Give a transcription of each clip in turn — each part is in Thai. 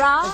rock.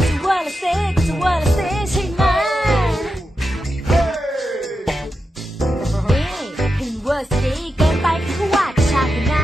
To what I said, to what I said, she mine. Hey, and what's the กันไปก็ว่าชาติหน้า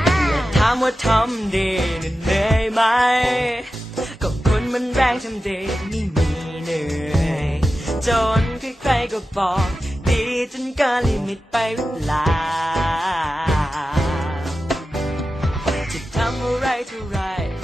ถามว่าทำดีเหนื่อยไหม ก็คนมันแรงทำดีไม่มีเหนื่อยจนใครๆก็บอก ดีจนเกินลิมิตไปหเปล่า จะทำ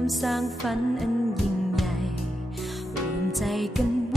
รวมสร้างฝันอันยิ่งใหญ่รวมใจกัน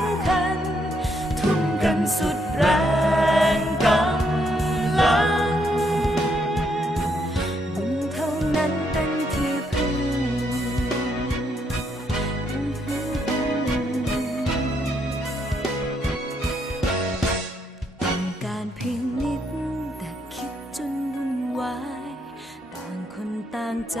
ใจ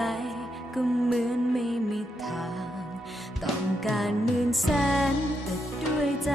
ก็เหมือนไม่มีทาง ต้องการหมื่นแสนแต่ด้วยใจ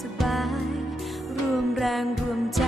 สบาย รวมแรงรวมใจ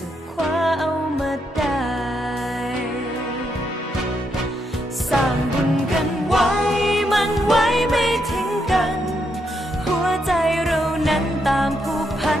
ก็คว้าเอามาได้ สร้างบุญกันไว้ มันไว้ไม่ทิ้งกัน หัวใจเรานั้นตางผูกพัน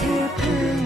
ที่พึ่ง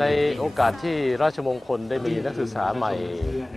ในโอกาสที่ราชมงคลได้มีนักศึกษาใหม่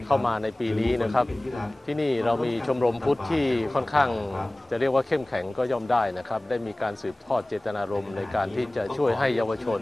เข้ามาในปีนี้นะครับ ที่นี่เรามีชมรมพุทธที่ค่อนข้างจะเรียกว่าเข้มแข็งก็ย่อมได้นะครับ ได้มีการสืบทอดเจตนารมณ์ในการที่จะช่วยให้เยาวชน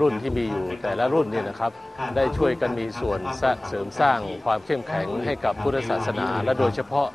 รุ่นที่มีอยู่แต่ละรุ่นเนี่ยนะครับ ได้ช่วยกันมีส่วนเสริมสร้างความเข้มแข็งให้กับพุทธศาสนา และโดยเฉพาะ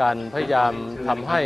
การพยายามทำให้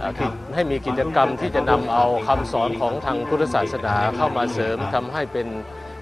เอ่อกิจให้มีกิจกรรมที่จะนำเอาคำสอนของทางพุทธศาสนาเข้ามาเสริมทำให้เป็น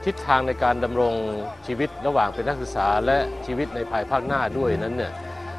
ทิศทางในการดำรงชีวิตระหว่างเป็นนักศึกษา และชีวิตในภายภาคหน้าด้วยนั้นเนี่ย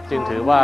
จึงถือว่า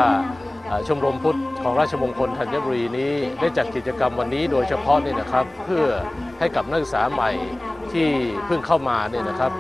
เอ่อชมรมพุทธของราชมงคลธัญบุรีนี้ได้จัดกิจกรรมวันนี้โดยเฉพาะเนี่ยนะครับ เพื่อให้กับนักศึกษาใหม่ที่เพิ่งเข้ามาเนี่ยนะครับ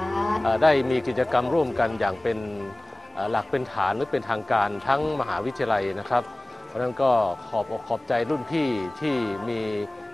เอ่อได้มีกิจกรรมร่วมกันอย่างเป็นเอ่อ หลักเป็นฐานหรือเป็นทางการทั้งมหาวิทยาลัยนะครับ เพราะนั้นก็ขอบอกขอบใจรุ่นพี่ที่มี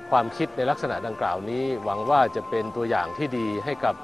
ความคิดในลักษณะดังกล่าวนี้ หวังว่าจะเป็นตัวอย่างที่ดีให้กับ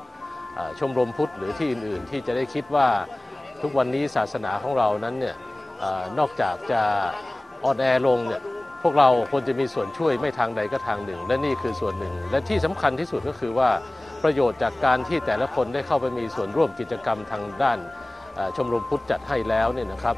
ชมรมพุทธหรือที่อื่น ๆ ที่จะได้คิดว่าทุกวันนี้ศาสนาของเรานั้นเนี่ยอนอกจากจะอ่อนแอลงเนี่ยพวกเราควรจะมีส่วนช่วยไม่ทางใดก็ทางหนึ่ง และนี่คือส่วนหนึ่ง และที่สำคัญที่สุดก็คือว่าประโยชน์จากการที่แต่ละคนได้เข้าไปมีส่วนร่วมกิจกรรมทางด้าน ชมรมพุทธจัดให้แล้วเนี่ยนะครับ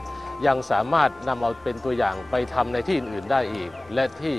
ยังสามารถนำเอาเป็นตัวอย่างไปทำในที่อื่นๆได้อีก และที่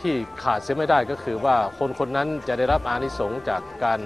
ที่ขาดเสียไม่ได้ก็คือว่าคนคนนั้นจะได้รับอานิสงส์จากการ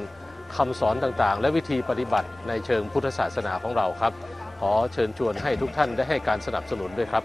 คำสอนต่างๆ และวิธีปฏิบัติในเชิงพุทธศาสนาของเราครับ ขอเชิญชวนให้ทุกท่านได้ให้การสนับสนุนด้วยครับ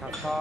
ครับก็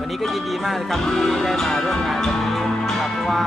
วันนี้ก็ยินดีมากเลยครับที่ได้มาร่วมงานวันนี้ครับเพราะว่า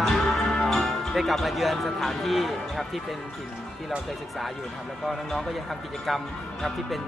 ได้กลับมาเยือนสถานที่นะครับที่เป็นสิ่งที่เราเคยศึกษาอยู่นะครับแล้วก็น้องๆก็ยังทำกิจกรรมนะครับที่เป็น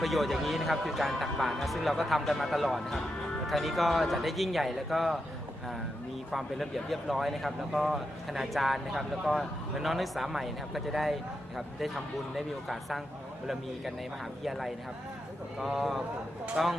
ประโยชน์อย่างนี้นะครับคือการตักบาตรนะซึ่งเราก็ทำกันมาตลอดนะครับครั้งนี้ก็จัดได้ยิ่งใหญ่แล้วก็มีความเป็นระเบียบเรียบร้อยนะครับ แล้วก็คณาจารย์นะครับ แล้วก็น้องนักศึกษาใหม่นะครับ ก็จะได้นะครับได้ทำบุญได้มีโอกาสสร้างบารมีกันในมหาวิทยาลัยนะครับ ก็ต้อง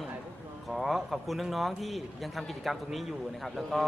ขอขอบคุณน้องๆที่ยังทำกิจกรรมตรงนี้อยู่นะครับ แล้วก็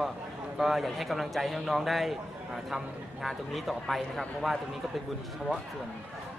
ก็อยากให้กำลังใจให้น้องๆได้อ่าทำงานตรงนี้ต่อไปนะครับ เพราะว่าตรงนี้ก็เป็นบุญเฉพาะส่วน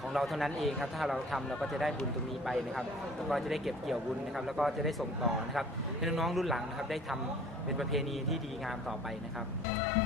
ของเราเท่านั้นเองครับ ถ้าเราทำเราก็จะได้บุญตรงนี้ไปนะครับ แล้วก็จะได้เก็บเกี่ยวบุญนะครับ แล้วก็จะได้ส่งต่อนะครับให้น้องๆรุ่นหลังนะครับ ได้ทำเป็นประเพณีที่ดีงามต่อไปนะครับ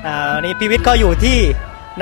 อ่านนี้พีวิทย์ก็อยู่ที่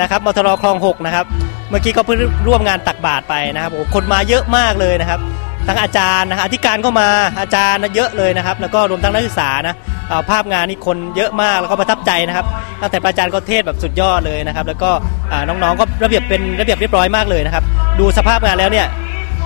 นะครับมทรคลองหกนะครับ เมื่อกี้ก็เพิ่งร่วมงานตักบาตรไปนะครับโอ้คนมาเยอะมากเลยนะครับ ทั้งอาจารย์นะครับอธิการก็มาอาจารย์เยอะเลยนะครับ แล้วก็รวมทั้งนักศึกษานะาภาพงานนี่คนเยอะมากแล้วก็ประทับใจนะครับ ตั้งแต่อาจารย์ก็เทศแบบสุดยอดเลยนะครับ แล้วก็น้องๆก็ระเบียบเป็นระเบียบเรียบร้อยมากเลยนะครับ ดูสภาพงานแล้วเนี่ย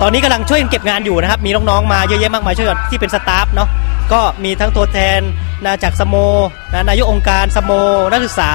ตอนนี้กำลังช่วยกันเก็บงานอยู่นะครับ มีน้องๆมาเยอะแยะมากมายช่วยกันที่เป็นสตาฟเนาะก็มีทั้งตัวแทนนะจากสโมนะนายกองค์การสโมนักศึกษา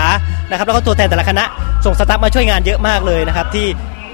นะครับแล้วก็ตัวแทนแต่ละคณะ ส่งสตาฟมาช่วยงานเยอะมากเลยนะครับที่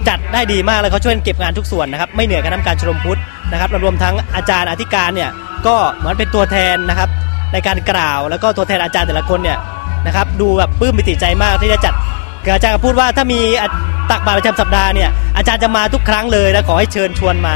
จัดได้ดีมากเลยเขาช่วยกันเก็บงานทุกส่วนนะครับ ไม่เหนื่อยกันทำการชมพุทธ นะครับรวมทั้งอาจารย์อธิการเนี่ยก็เหมือนเป็นตัวแทนนะครับในการกล่าว แล้วก็ตัวแทนอาจารย์แต่ละคนเนี่ยนะครับดูแบบปลื้มปิติใจมากที่จะจัดออาจารย์ก็พูดว่าถ้ามีตักบาตรประจำสัปดาห์เนี่ยอาจารย์จะมาทุกครั้งเลยและขอให้เชิญชวนมา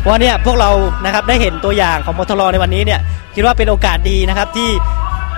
เพราะเนี่ยพวกเรานะครับได้เห็นตัวอย่างของมทรในวันนี้เนี่ยคิดว่าเป็นโอกาสดีนะครับที่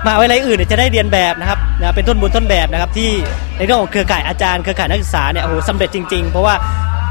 มหาวิทยายอื่นจะได้เรียนแบบนะครับนะเป็นต้นบุญต้นแบบนะครับที่ในเรื่องของเครือข่ายอาจารย์เครือข่ายนักศึกษาเนี่ยโอ้โหสำเร็จจริงๆ เพราะว่า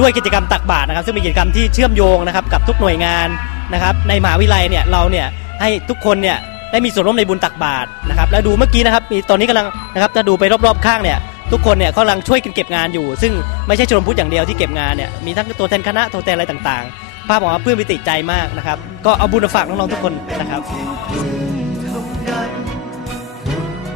ด้วยกิจกรรมตักบาตรนะครับ ซึ่งเป็นกิจกรรมที่เชื่อมโยงนะครับกับทุกหน่วยงานนะครับในมหาวิทยาลัยเนี่ยเราเนี่ยให้ทุกคนเนี่ยได้มีส่วนร่วมในบุญตักบาตรนะครับแล้วดูเมื่อกี้นะครับมีตอนนี้กำลังนะครับจะดูไปรอบๆข้างเนี่ยทุกคนเนี่ยกำลังช่วยกันเก็บงานอยู่ ซึ่งไม่ใช่ชมพุทธอย่างเดียวที่เก็บงานเนี่ยมีทั้งตัวแทนคณะตัวแทนอะไรต่างๆ ภาพออกมาเพื่อมิติใจมากนะครับก็เอาบุญฝากน้องๆทุกคนนะครับ